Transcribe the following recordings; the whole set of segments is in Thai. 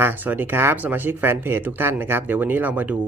อะสวัสดีครับ สมาชิกแฟนเพจทุกท่านนะครับ เดี๋ยววันนี้เรามาดู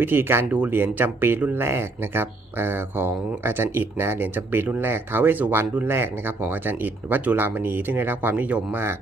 วิธีการดูเหรียญจำปีรุ่นแรกนะครับอของอาจารย์อิดนะเหรียญจำปีรุ่นแรกท้าวเวสุวรรณรุ่นแรกนะครับของอาจารย์อิดวัดจุฬามณีที่ได้รับความนิยมมาก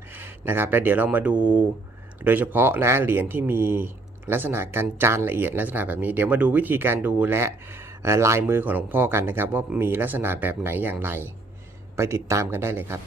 นะครับแล้วเดี๋ยวเรามาดูโดยเฉพาะนะเหรียญที่มีลักษณะการจานละเอียดลักษณะแบบนี้ เดี๋ยวมาดูวิธีการดูและลายมือของหลวงพ่อกันนะครับ ว่ามีลักษณะแบบไหนอย่างไร ไปติดตามกันได้เลยครับ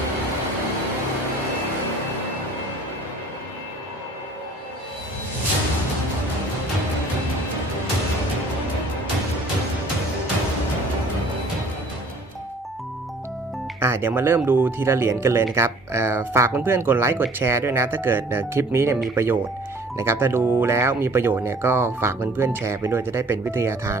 อ่าเดี๋ยวมาเริ่มดูทีละเหรียญกันเลยนะครับเอ่อฝากเพื่อนๆกดไลค์กดแชร์ด้วยนะ ถ้าเกิดคลิปนี้เนี่ยมีประโยชน์นะครับถ้าดูแล้วมีประโยชน์เนี่ยก็ฝากเพื่อนๆแชร์ไปด้วยจะได้เป็นวิทยาทาน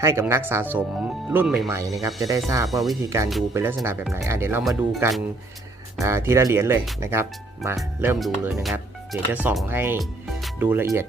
ให้กับนักสะสมรุ่นใหม่ๆนะครับจะได้ทราบว่าวิธีการดูเป็นลักษณะแบบไหนอะเดี๋ยวเรามาดูกันทีละเหรียญเลยนะครับ มาเริ่มดูเลยนะครับ เดี๋ยวจะส่องให้ดูละเอียด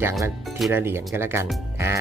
อย่างละทีละเหรียญกันแล้วกันอ่า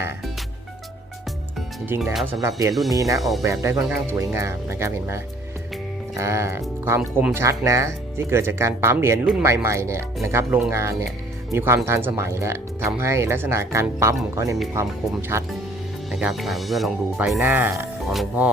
จริงๆแล้วสำหรับเหรียญรุ่นนี้นะออกแบบได้ค่อนข้างสวยงามนะครับเห็นไหม ความคมชัดนะ ที่เกิดจากการปั๊มเหรียญรุ่นใหม่ๆเนี่ยนะครับโรงงานเนี่ยมีความทันสมัยและทำให้ลักษณะการปั๊มของเขาเนี่ยมีความคมชัดนะครับอ่าเพื่อนลองดูใบหน้าของหลวงพ่อ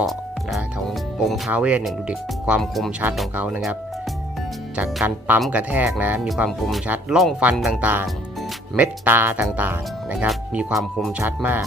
นะขององค์ท้าเวสเนี่ยดูดิความคมชัดของเขานะครับ จากการปั๊มกระแทกนะมีความคมชัดล่องฟันต่างๆ เม็ดตาต่างๆนะครับ มีความคมชัดมาก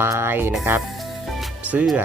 ลายนะครับ เสื้อ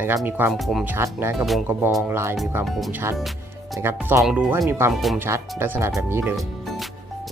นะครับมีความคมชัดนะกระบงกระบองลายมีความคมชัดนะครับส่องดูให้มีความคมชัดลักษณะแบบนี้เลย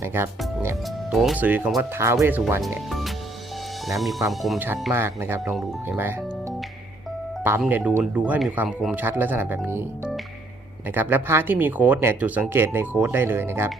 นะครับเนี่ยตัวหนังสือคำว่าท้าเวสสุวรรณเนี่ยนะมีความคมชัดมากนะครับลองดูเห็นไหมปั๊มเนี่ยดูดูให้มีความคมชัดลักษณะแบบนี้นะครับและพาร์ทที่มีโค้ดเนี่ยจุดสังเกตในโค้ดได้เลยนะครับ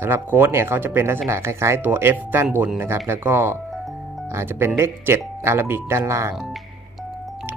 สำหรับโค้ดเนี่ยเขาจะเป็นลักษณะคล้ายๆตัว F ด้านบนนะครับแล้วก็อาจจะเป็นเลข 7 อาราบิกด้านล่าง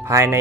ภายใน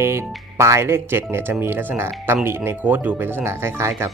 ปลายเลข7เนี่ยจะมีลักษณะตำหนิในโค้ดอยู่เป็นลักษณะคล้าย ๆ กับ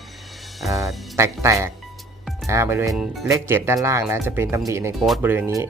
แตกๆบริเวณเลข 7 ด้านล่างนะจะเป็นตำหนิในโค้ดบริเวณนี้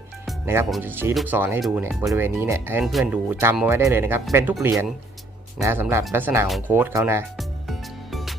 นะครับผมจะชี้ลูกศรให้ดูเนี่ยบริเวณนี้เนี่ยให้เพื่อนๆดูจำเอาไว้ได้เลยนะครับเป็นทุกเหรียญนะสำหรับลักษณะของโค้ดเขานะ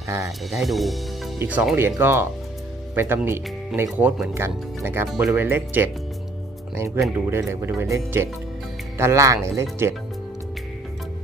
อ่าเดี๋ยวจะให้ดูอีก 2 เหรียญก็เป็นตำหนิในโค้ดเหมือนกันนะครับบริเวณเลข 7 ให้เพื่อนดูได้เลยบริเวณเลข 7 ด้านล่างเนี่ยเลข 7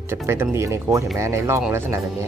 จะเป็นตำหนิในโค้ดเห็นไหมในร่องลักษณะแบบนี้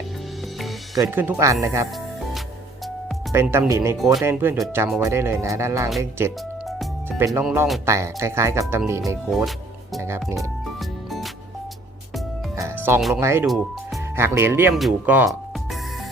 เกิดขึ้นทุกอันนะครับ เป็นตำหนิในโค้ดให้เพื่อนจดจำเอาไว้ได้เลยนะ ด้านล่างเลข 7 จะเป็นร่องร่องๆแตกคล้ายๆ กับตำหนิในโค้ดนะครับนี่อ่าส่องลงมาให้ดู หากเหรียญเลี่ยมอยู่ก็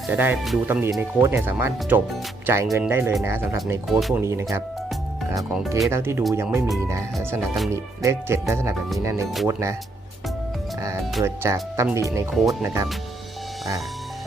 จะได้ดูตำหนิในโค้ดเนี่ยสามารถจบจ่ายเงินได้เลยนะสำหรับในโค้ดพวกนี้นะครับอของเก๊เท่าที่ดูยังไม่มีนะลักษณะตำหนิเลข 7 ลักษณะแบบนี้นะในโค้ดนะ เกิดจากตำหนิในโค้ดนะครับอ่า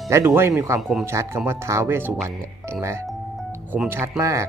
และดูให้มีความคมชัดคำว่าท้าวเวสุวรรณเนี่ยเห็นไหมคมชัดมาก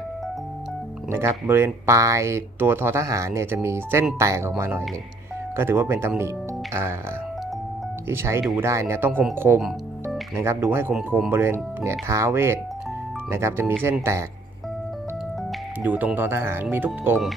นะครับบริเวณปลายตัวทอทหารเนี่ยจะมีเส้นแตกออกมาหน่อยหนึ่งก็ถือว่าเป็นตำหนิอ่าที่ใช้ดูได้เนี่ยต้องคมคมนะครับดูให้คมคมบริเวณเนี่ยท้าวเวสนะครับจะมีเส้นแตก อยู่ตรงทอทหารมีทุกองค์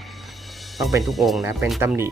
ต้องเป็นทุกองค์นะเป็นตำหนิ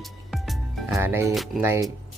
ในใน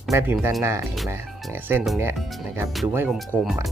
แม่พิมพ์ด้านหน้าเห็นไหมเนี่ยเส้นตรงเนี้ยนะครับดูให้คมๆอะ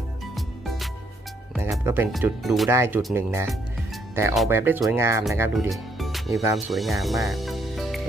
นะครับก็เป็นจุดดูได้จุดหนึ่งนะ แต่ออกแบบได้สวยงามนะครับดูดิมีความสวยงามมาก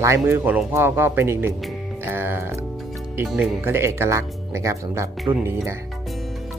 ลายมือของหลวงพ่อก็เป็นอีกหนึ่งอ่าอีกหนึ่งเขาเรียกเอกลักษณ์นะครับสำหรับรุ่นนี้นะ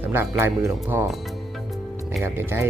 สำหรับลายมือหลวงพ่อนะครับเดี๋ยวจะให้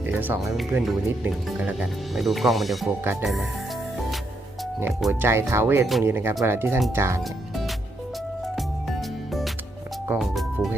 เดี๋ยวจะส่องให้เพื่อนๆดูนิดหนึ่งก็แล้วกันไม่ดูกล้องมันจะโฟกัสได้ไหมเนี่ยหัวใจท้าวเวทพวกนี้นะครับเวลาที่ท่านจานเนี่ย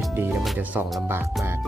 HD แล้วมันจะส่องลำบากมาก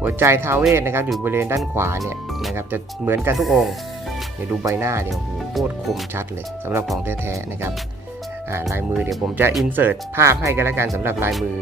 หัวใจทาวเวทนะครับอยู่บริเวณด้านขวาเนี่ยนะครับจะเหมือนกันทุกองค์เดี๋ยวดูใบหน้าเดี๋ยวโหโคตรคมชัดเลยสำหรับของแท้ๆนะครับลายมือเดี๋ยวผมจะอินเสิร์ตภาพให้กันแล้วกันสำหรับลายมือ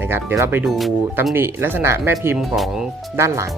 นะครับเดี๋ยวเราไปดูตำหนิลักษณะแม่พิมพ์ของด้านหลัง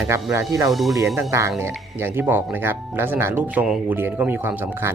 นะครับเวลาที่เราดูเหรียญต่างๆเนี่ยอย่างที่บอกนะครับลักษณะรูปทรงของหูเหรียญก็มีความสำคัญ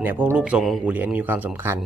เนี่ยพวกรูปทรงของหูเหรียญมีความสำคัญ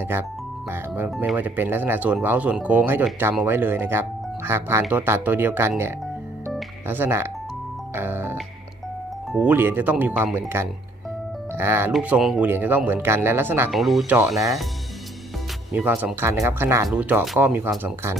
นะครับ ไม่ไม่ว่าจะเป็นลักษณะส่วนเว้าส่วนโค้งให้จดจำเอาไว้เลยนะครับ หากผ่านตัวตัดตัวเดียวกันเนี่ยลักษณะหูเหรียญจะต้องมีความเหมือนกันรูปทรงหูเหรียญจะต้องเหมือนกัน และลักษณะของรูเจาะนะ มีความสำคัญนะครับ ขนาดรูเจาะก็มีความสำคัญ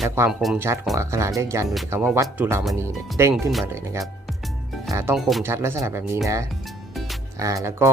และความคมชัดของอักขระเลขยันดูดิคำว่าวัดจุฬามณีเนี่ยเด้งขึ้นมาเลยนะครับต้องคมชัดลักษณะแบบนี้นะแล้วก็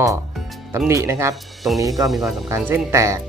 ตำหนินะครับ ตรงนี้ก็มีความสำคัญเส้นแตก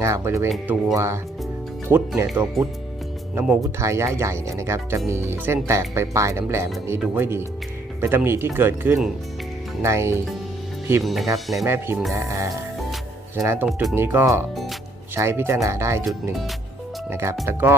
งาบริเวณตัวพุทธเนี่ยตัวพุทธนโมพุทธายะใหญ่เนี่ยนะครับจะมีเส้นแตกไปปลายๆน้ำแหลมแบบนี้ดูให้ดี เป็นตำหนิที่เกิดขึ้นในพิมพ์นะครับในแม่พิมพ์นะอ่าฉะนั้นตรงจุดนี้ก็ใช้พิจารณาได้จุดหนึ่งนะครับแล้วก็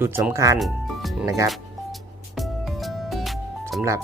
จุดสำคัญนะครับสำหรับ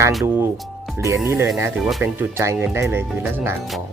การดูเหรียญนี้เลยนะ ถือว่าเป็นจุดจ่ายเงินได้เลยคือลักษณะของ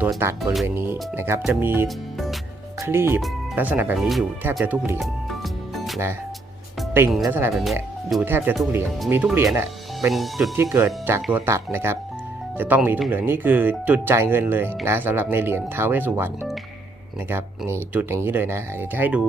ตัวตัดบริเวณนี้นะครับ จะมีคลีบลักษณะแบบนี้อยู่แทบจะทุกเหรียญนะติ่งลักษณะแบบนี้อยู่แทบจะทุกเหรียญมีทุกเหรียญอะเป็นจุดที่เกิดจากตัวตัดนะครับ จะต้องมีทุกเหรียญนี่คือจุดจ่ายเงินเลยนะสำหรับในเหรียญท้าวเวสุวรรณนะครับนี่จุดอย่างนี้เลยนะเดี๋ยวจะให้ดู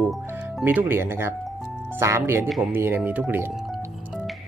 มีทุกเหรียญนะครับสามเหรียญที่ผมมีเนี่ยมีทุกเหรียญ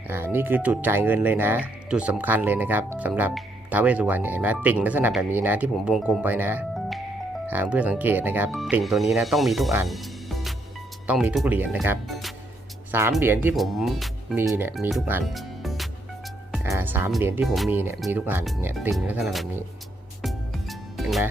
อ่านี่คือจุดจ่ายเงินเลยนะ จุดสำคัญเลยนะครับสำหรับ ท้าวเวสสุวรรณเนี่ยเห็นไหมติ่งลักษณะแบบนี้นะที่ผมวงกลมไปนะเพื่อสังเกตนะครับ ติ่งตัวนี้นะต้องมีทุกอัน ต้องมีทุกเหรียญนะครับสามเหรียญที่ผมมีเนี่ยมีทุกอันอ่าสามเหรียญที่ผมมีเนี่ยมีทุกอันเนี่ยติ่งลักษณะแบบนี้เห็นไหม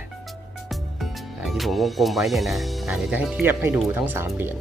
ที่ผมวงกลมไว้เนี่ยนะเดี๋ยวจะให้เทียบให้ดูทั้ง 3 เหรียญ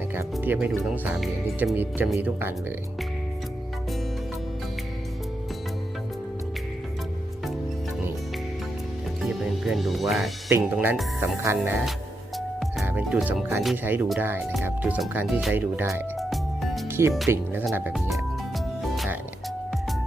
นะครับ เทียบให้ดูทั้ง 3 เหรียญที่จะมีจะมีทุกอันเลย เทียบให้เพื่อนๆดูว่าติ่งตรงนั้นสำคัญนะอ่าเป็นจุดสำคัญที่ใช้ดูได้นะครับ จุดสำคัญที่ใช้ดูได้ คีบติ่งลักษณะแบบนี้อ่าเนี่ย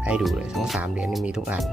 ให้ดูเลยทั้ง3เหรียญมีทุกอัน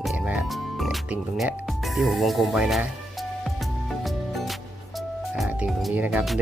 เนี่ยเห็นไหมเนี่ยติ่งตรงเนี้ยที่ผมวงกลมไว้นะอ่าติ่งตรงนี้นะครับ 1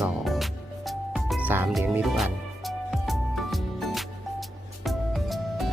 2 3 เหรียญมีทุกอัน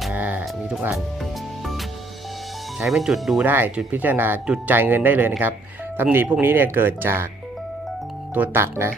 อ่า มีทุกอัน ช้เป็นจุดดูได้จุดพิจารณาจุดจ่ายเงินได้เลยนะครับตำหนิพวกนี้เนี่ยเกิดจากตัวตัดนะ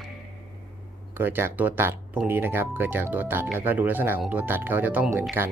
เกิดจากตัวตัดพวกนี้นะครับ เกิดจากตัวตัดแล้วก็ดูลักษณะของตัวตัดเขาจะต้องเหมือนกัน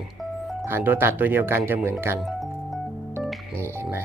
ผ่านตัวตัดตัวเดียวกันจะเหมือนกันนี่เห็นไหม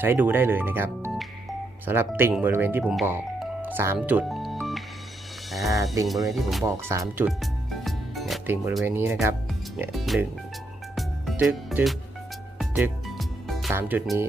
ใช้ดูได้เลยนะครับสำหรับติ่งบริเวณที่ผมบอก 3 จุดอ่าติ่งบริเวณที่ผมบอก 3 จุดเนี่ยติ่งบริเวณนี้นะครับเนี่ยหนึ่งจึ๊กจึ๊กจึ๊ก สามจุดนี้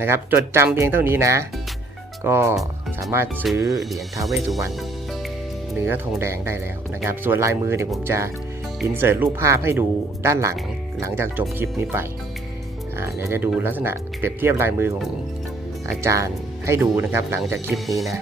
นะครับ จดจำเพียงเท่านี้นะ ก็สามารถซื้อเหรียญท้าเวสุวรรณเนื้อทองแดงได้แล้วนะครับ ส่วนลายมือเดี๋ยวผมจะอินเสิร์ตรูปภาพให้ดูด้านหลังหลังจากจบคลิปนี้ไปเดี๋ยวจะดูลักษณะเปรียบเทียบลายมือของอาจารย์ให้ดูนะครับ หลังจากคลิปนี้นะ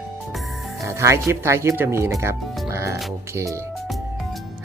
ท้ายคลิปท้ายคลิปจะมีนะครับอ่าโอเค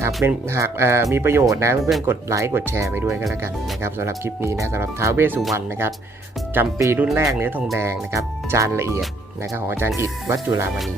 หากเป็นหากมีประโยชน์นะเพื่อนๆกดไลค์กดแชร์ไปด้วยก็แล้วกันนะครับสำหรับคลิปนี้นะสำหรับท้าวเวสสุวรรณนะครับจำปีรุ่นแรกเนื้อทองแดงนะครับจานละเอียดนะครับของอาจารย์อิดวัดจุฬามณี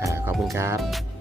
อขอบคุณครับ